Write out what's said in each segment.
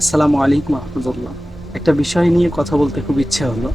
আসসালামু আলাইকুম রহমতুল্লাহ একটা বিষয় নিয়ে কথা বলতে খুব ইচ্ছে হলো,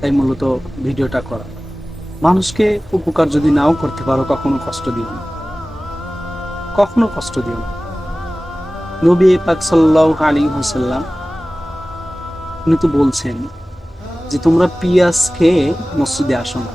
তাই মূলত ভিডিওটা করা। মানুষকে উপকার যদি নাও করতে পারো, কখনো কষ্ট দিও না। কখনো কষ্ট দিও না। নবী পাক সাল্লাহ আলী হাসাল্লাম উনি তো বলছেন যে, তোমরা পিয়াজ খেয়ে মসজিদে আসো না।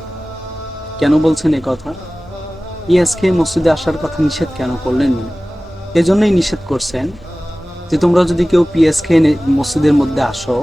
কেন বলছেন এ কথা? পিয়াজ খেয়ে মসজিদে আসার কথা নিষেধ কেন করলেন উনি? এজন্যই নিষেধ করছেন যে তোমরা যদি কেউ পিএস খেয়ে মসজিদের মধ্যে আসো,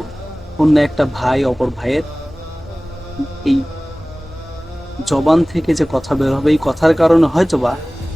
অন্য একটা ভাই, অপর ভাইয়ের এই জবান থেকে যে কথা বের হবে, এই কথার কারণে হয়তো বা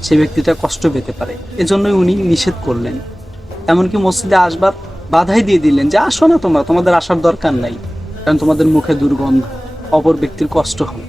সে ব্যক্তিটা কষ্ট পেতে পারে। এজন্যই উনি নিষেধ করলেন। এমনকি মসজিদে আসবার বাধাই দিয়ে দিলেন যে, আসো না তোমরা, তোমাদের আসার দরকার নাই, কারণ তোমাদের মুখে দুর্গন্ধ, অপর ব্যক্তির কষ্ট হবে।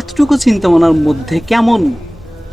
এতটুকু চিন্তা ওনার মধ্যে কেমন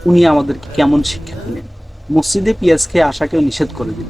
উনি আমাদেরকে কেমন শিক্ষা দিলেন? মসজিদে পিয়াজ খেয়ে আসাকেও নিষেধ করে দিল।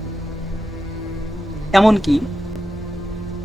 এমনকি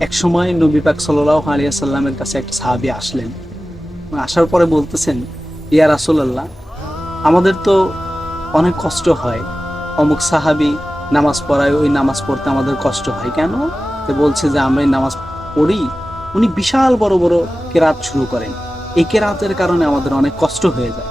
এক সময় নবী পাক সাল্লাহ আলিয়া সাল্লামের কাছে একটা সাহাবি আসলেন। আসার পরে বলতেছেন, ইয়া রাসুলাল্লাহ, আমাদের তো অনেক কষ্ট হয়। অমুক সাহাবি নামাজ পড়ায়, ওই নামাজ পড়তে আমাদের কষ্ট হয় কেন? তো বলছে যে, আমরা নামাজ পড়ি। উনি বিশাল বড় বড় কেরাত শুরু করেন। এই কেরাতের কারণে আমাদের অনেক কষ্ট হয়ে যায়।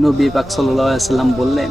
নবী পাক সাল্লাহ সাল্লাম বললেন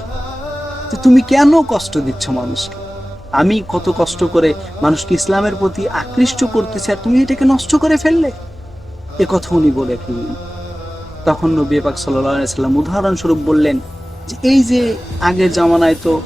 যে তুমি কেন কষ্ট দিচ্ছ মানুষকে? আমি কত কষ্ট করে মানুষকে ইসলামের প্রতি আকৃষ্ট করতেছি আর তুমি এটাকে নষ্ট করে ফেললে? এ কথা উনি বলে ফেললেন। তখন নবী পাক সাল্লাম উদাহরণস্বরূপ বললেন যে, এই যে আগের জামানায় তো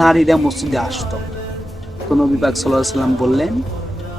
নারীরা মসজিদে আসতো। তো নবী পাক সাল্লাহ সাল্লাম বললেন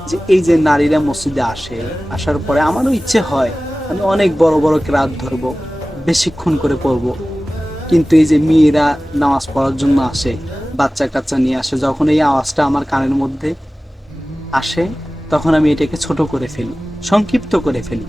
যে, এই যে নারীরা মসজিদে আসে, আসার পরে আমারও ইচ্ছে হয় আমি অনেক বড় বড় রাত ধরবো, বেশিক্ষণ করে পড়ব। কিন্তু এই যে মেয়েরা নামাজ পড়ার জন্য আসে, বাচ্চা কাচ্চা নিয়ে আসে, যখন এই আওয়াজটা আমার কানের মধ্যে আসে, তখন আমি এটাকে ছোট করে ফেলি, সংক্ষিপ্ত করে ফেলি।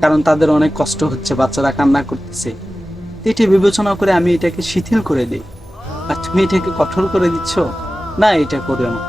কারণ তাদের অনেক কষ্ট হচ্ছে, বাচ্চারা কান্না করতেছে। এটি বিবেচনা করে আমি এটাকে শিথিল করে দিই। আর তুমি এটাকে কঠোর করে দিচ্ছ? না, এটা করে না।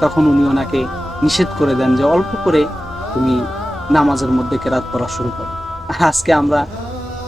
তখন উনি ওনাকে নিষেধ করে দেন যে অল্প করে তুমি নামাজের মধ্যে কেরাত পড়া শুরু করো। আর আজকে আমরা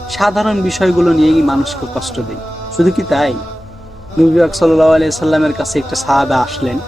সাধারণ বিষয়গুলো নিয়েই মানুষকে কষ্ট দিই। শুধু কি তাই? নবীবাক সাল্লাহ আলিয়া সাল্লামের কাছে একটা সাহাবা আসলেন।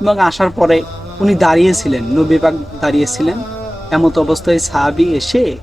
এবং আসার পরে উনি দাঁড়িয়েছিলেন, নবী পাক দাঁড়িয়েছিলেন। এমত অবস্থায় সাহাবি এসে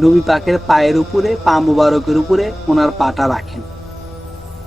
নবী পাকের পায়ের উপরে, পা মুবারকের উপরে ওনার পাটা রাখেন।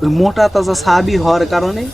ওই মোটা তাজা সাহাবি হওয়ার কারণে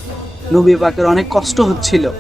নবী পাকের অনেক কষ্ট হচ্ছিল।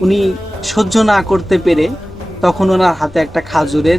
উনি সহ্য না করতে পেরে তখন ওনার হাতে একটা খাজুরের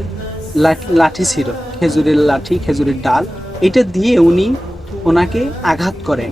লাঠি- ছিল, খেজুরের লাঠি, খেজুরের ডাল। এটা দিয়ে উনি ওনাকে আঘাত করেন।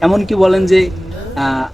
এমনকি বলেন যে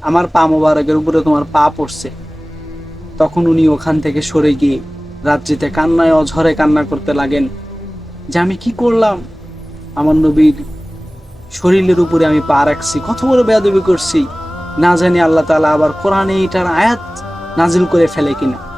আমার পা মোবারকের উপরে তোমার পা পড়ছে। তখন উনি ওখান থেকে সরে গিয়ে রাজ্যেতে কান্নায়, অঝরে কান্না করতে লাগেন যে, আমি কি করলাম? আমার নবীর শরীরের উপরে আমি পা রাখছি, কত বড় বেয়াদবি করছি। না জানি আল্লাহ তাআলা আবার কোরআনে এটার আয়াত নাজিল করে ফেলে কিনা।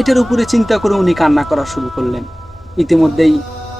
এটার উপরে চিন্তা করে উনি কান্না করা শুরু করলেন। ইতিমধ্যেই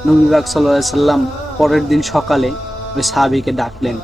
নবীবাগ সাল্লাহ সাল্লাম পরের দিন সকালে ওই সাহাবিকে ডাকলেন।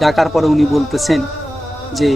ডাকার পরে উনি বলতেছেন যে,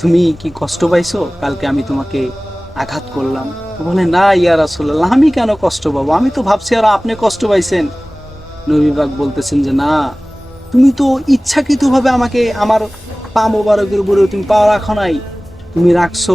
তুমি কি কষ্ট পাইছো? কালকে আমি তোমাকে আঘাত করলাম। বলে না ইয়া রাসূলুল্লাহ, আমি কেন কষ্ট পাবো? আমি তো ভাবছি, আর আপনি কষ্ট পাইছেন। নবীবাগ বলতেছেন যে, না, তুমি তো ইচ্ছাকৃতভাবে আমাকে, আমার পা মোবারকের উপরে তুমি পা রাখো নাই। তুমি রাখছো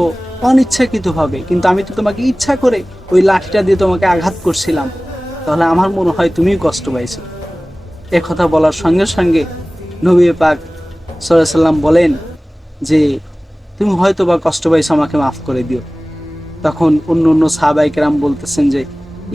অনিচ্ছাকৃতভাবে, কিন্তু আমি তো তোমাকে ইচ্ছা করে ওই লাঠিটা দিয়ে তোমাকে আঘাত করছিলাম। তাহলে আমার মনে হয় তুমিও কষ্ট পাইছো। এ কথা বলার সঙ্গে সঙ্গে নবী পাক সাল্লাম বলেন যে, তুমি হয়তো বা কষ্ট পাইছো, আমাকে মাফ করে দিও। তখন অন্য অন্য সাহাবাই কেরাম বলতেছেন যে,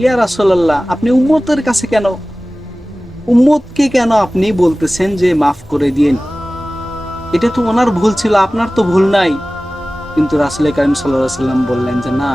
ইয়া রাসূলুল্লাহ, আপনি উম্মতের কাছে কেন, উম্মতকে কেন আপনি বলতেছেন যে মাফ করে দিয়েন? এটা তো ওনার ভুল ছিল, আপনার তো ভুল নাই। কিন্তু রাসুল করিম সাল্লাম বললেন যে, না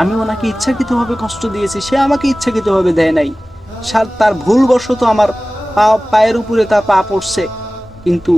আমি ওনাকে ইচ্ছাকৃতভাবে কষ্ট দিয়েছি, সে আমাকে ইচ্ছাকৃতভাবে দেয় নাই। তার ভুলবশত আমার পা পায়ের উপরে তার পা পড়ছে, কিন্তু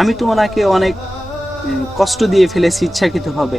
আমি তো ওনাকে অনেক কষ্ট দিয়ে ফেলেছি ইচ্ছাকৃতভাবে।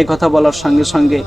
এই কথা বলার সঙ্গে সঙ্গে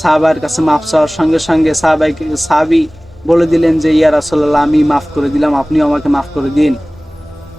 সাহাবার কাছে মাফ চাওয়ার সঙ্গে সঙ্গে সাহাবাই সাহাবি বলে দিলেন যে, ইয়া রাসুল্লাহ আমি মাফ করে দিলাম, আপনিও আমাকে মাফ করে দিন।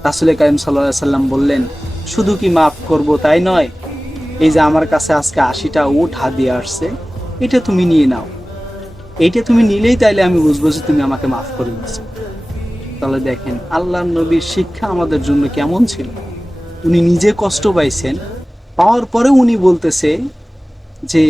রাসুল করিম সাল্লাহ সাল্লাম বললেন, শুধু কি মাফ করব তাই নয়? এই যে আমার কাছে আজকে আশিটা উট হাদিয়ে আসছে, এটা তুমি নিয়ে নাও। এইটা তুমি নিলেই তাইলে আমি বুঝব যে তুমি আমাকে মাফ করে দিচ্ছ তাহলে দেখেন আল্লাহ নবীর শিক্ষা আমাদের জন্য কেমন ছিল? উনি নিজে কষ্ট পাইছেন, পাওয়ার পরে উনি বলতেছে যে,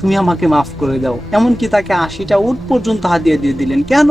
তুমি আমাকে মাফ করে দাও। এমনকি তাকে আশিটা উট পর্যন্ত হাতিয়ে দিয়ে দিলেন। কেন?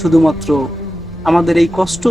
শুধুমাত্র আমাদের এই কষ্ট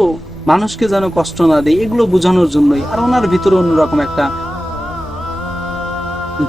মানুষকে যেন কষ্ট না দেয়, এগুলো বোঝানোর জন্যই আর ওনার ভিতরে অন্যরকম একটা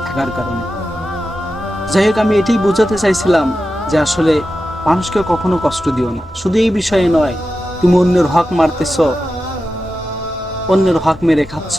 থাকার কারণে। যাই হোক, আমি এটাই বোঝাতে চাইছিলাম যে আসলে মানুষকে কখনো কষ্ট দিও না। শুধু এই বিষয়ে নয়, তুমি অন্যের হক মারতেছ, অন্যের হক মেরে খাচ্ছ।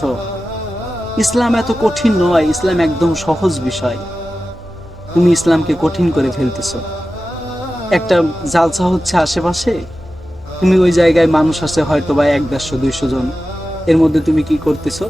ইসলাম এত কঠিন নয়, ইসলাম একদম সহজ বিষয়। তুমি ইসলামকে কঠিন করে ফেলতেছ। একটা জালসা হচ্ছে আশেপাশে তুমি ওই জায়গায় মানুষ আছে হয়তো বা এক দেড়শো, দুইশো জন। এর মধ্যে তুমি কি করতেছো?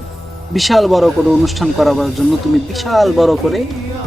বিশাল বড় করে অনুষ্ঠান করাবার জন্য তুমি বিশাল বড় করে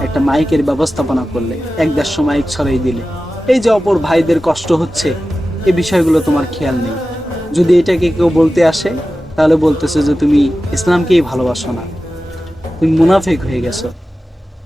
একটা মাইকের ব্যবস্থাপনা করলে, এক দেড়শো মাইক ছড়াই দিলে। এই যে অপর ভাইদের কষ্ট হচ্ছে, এ বিষয়গুলো তোমার খেয়াল নেই। যদি এটাকে কেউ বলতে আসে, তাহলে বলতেছে যে তুমি ইসলামকেই ভালোবাসো না। তুমি মুনাফেক হয়ে গেছো।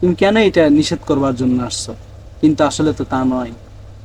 তুমি কেন এটা নিষেধ করবার জন্য আসছো? কিন্তু আসলে তো তা নয়।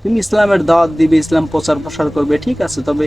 তুমি ইসলামের দাওয়াত দিবে, ইসলাম প্রচার প্রসার করবে, ঠিক আছে, তবে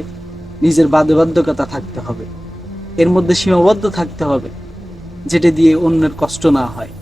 নিজের বাধ্যবাধ্যকতা থাকতে হবে। এর মধ্যে সীমাবদ্ধ থাকতে হবে, যেটা দিয়ে অন্যের কষ্ট না হয়।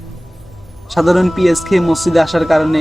সাধারণ পিএস খেয়ে মসজিদে আসার কারণে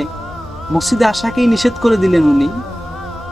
মসজিদে আসাকেই নিষেধ করে দিলেন উনি।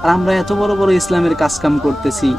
আর আমরা এত বড় বড় ইসলামের কাজকাম করতেছি,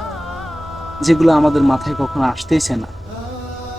যেগুলো আমাদের মাথায় কখনো আসতেইছে না,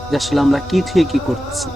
যে আসলে আমরা কি থেকে কি করতেছি।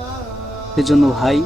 সেজন্য ভাই,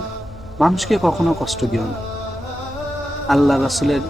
মানুষকে কখনো কষ্ট দিও না। আল্লাহ রাসুলের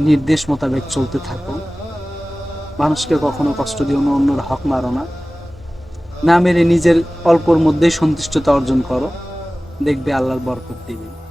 নির্দেশ মোতাবেক চলতে থাকো মানুষকে কখনো কষ্ট দিও না, অন্যর হক মারো না। না মেরে নিজের অল্পর মধ্যেই সন্তুষ্টতা অর্জন করো। দেখবে আল্লাহর বরকত দিবে।